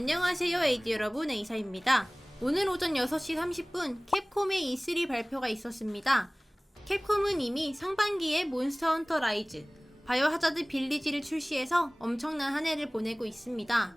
안녕하세요 에이디 여러분 에이사입니다. 오늘 오전 6시 30분 캡콤의 E3 발표가 있었습니다. 캡콤은 이미 상반기에 몬스터 헌터 라이즈, 바이오 하자드 빌리지를 출시해서 엄청난 한 해를 보내고 있습니다.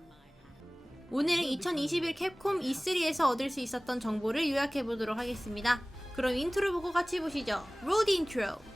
오늘 2021 캡콤 E3에서 얻을 수 있었던 정보를 요약해 보도록 하겠습니다. 그럼 인트로 보고 같이 보시죠. 로드 인트로.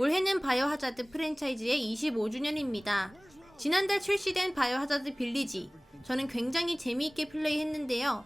올해는 바이오 하자드 프랜차이즈의 25주년입니다. 지난달 출시된 바이오 하자드 빌리지. 저는 굉장히 재미있게 플레이했는데요.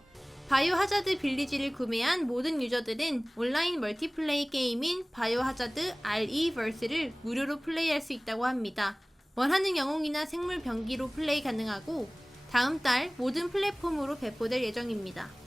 바이오 하자드 빌리지를 구매한 모든 유저들은 온라인 멀티플레이 게임인 바이오 하자드 RE 버스를 무료로 플레이할 수 있다고 합니다. 원하는 영웅이나 생물 병기로 플레이 가능하고 다음 달 모든 플랫폼으로 배포될 예정입니다.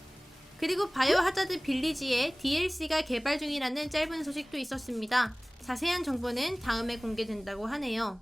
그리고 바이오 하자드 빌리지에 DLC가 개발 중이라는 짧은 소식도 있었습니다. 자세한 정보는 다음에 공개된다고 하네요.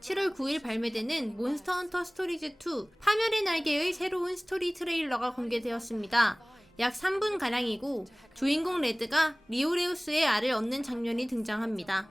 7월 9일 발매되는 몬스터 헌터 스토리즈 2 파멸의 날개의 새로운 스토리 트레일러가 공개되었습니다. 약 3분 가량이고 주인공 레드가 리오레우스의 알을 얻는 장면이 등장합니다.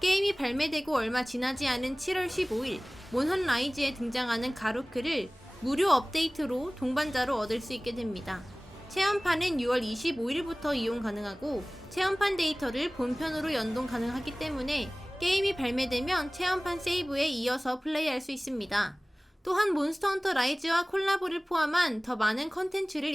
게임이 발매되고 얼마 지나지 않은 7월 15일 몬헌 라이즈에 등장하는 가루크를 무료 업데이트로 동반자로 얻을 수 있게 됩니다. 체험판은 6월 25일부터 이용 가능하고 체험판 데이터를 본편으로 연동 가능하기 때문에 게임이 발매되면 체험판 세이브에 이어서 플레이할 수 있습니다. 또한 몬스터 헌터 라이즈와 콜라보를 포함한 더 많은 컨텐츠를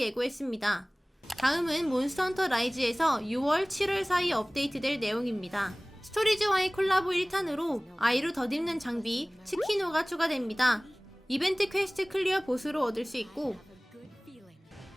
예고했습니다. 다음은 몬스터 헌터 라이즈에서 6월, 7월 사이 업데이트될 내용입니다. 스토리즈와의 콜라보 1탄으로 아이로 덧입는 장비 치키노가 추가됩니다. 이벤트 퀘스트 클리어 보스로 얻을 수 있고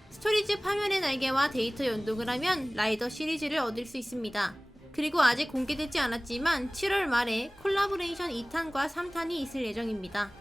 스토리즈 파멸의 날개와 데이터 연동을 하면 라이더 시리즈를 얻을 수 있습니다. 그리고 아직 공개되지 않았지만 7월 말에 콜라보레이션 2탄과 3탄이 있을 예정입니다.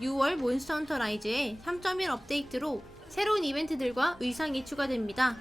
6월 몬스터 헌터 라이즈의 3.1 업데이트로 새로운 이벤트들과 의상이 추가됩니다.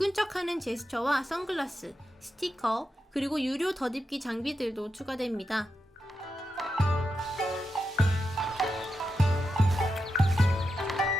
죽은 척하는 제스처와 선글라스, 스티커, 그리고 유료 덧입기 장비들도 추가됩니다.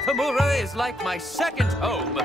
Tamura is like my second home.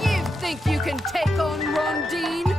You think you can take on Rondine?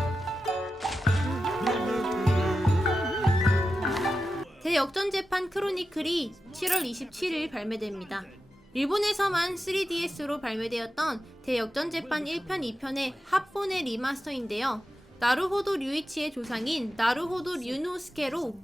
대역전 재판 크로니클이 7월 27일 발매됩니다. 일본에서만 3DS로 발매되었던 대역전 재판 1편, 2편의 합본의 리마스터인데요. 나루호도 류이치의 조상인 나루호도 류노스케로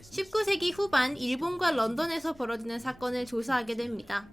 19세기 후반 일본과 런던에서 벌어지는 사건을 조사하게 됩니다.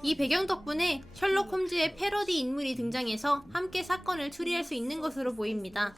이 배경 덕분에 셜록 홈즈의 패러디 인물이 등장해서 함께 사건을 추리할 수 있는 것으로 보입니다.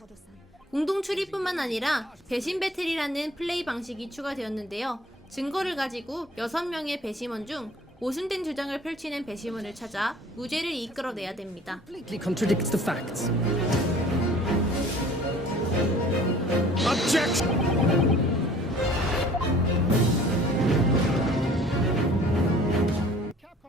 공동 추리뿐만 아니라 배신 배틀이라는 플레이 방식이 추가되었는데요. 증거를 가지고 6명의 배심원 중 모순된 주장을 펼치는 배심원을 찾아 무죄를 이끌어내야 됩니다.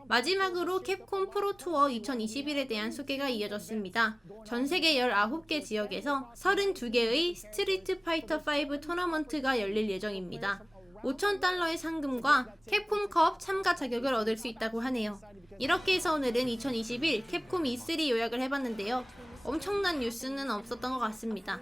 마지막으로 캡콤 프로 투어 2021에 대한 소개가 이어졌습니다. 전 세계 19개 지역에서 32개의 스트리트 파이터 5 토너먼트가 열릴 예정입니다. 5천 달러의 상금과 캡콤컵 참가 자격을 얻을 수 있다고 하네요. 이렇게 해서 오늘은 2021 캡콤 E3 요약을 해봤는데요. 엄청난 뉴스는 없었던 것 같습니다.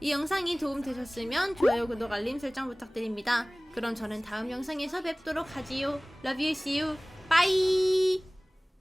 이 영상이 도움되셨으면 좋아요, 구독, 알림 설정 부탁드립니다. 그럼 저는 다음 영상에서 뵙도록 하지요. Love you, see you, bye!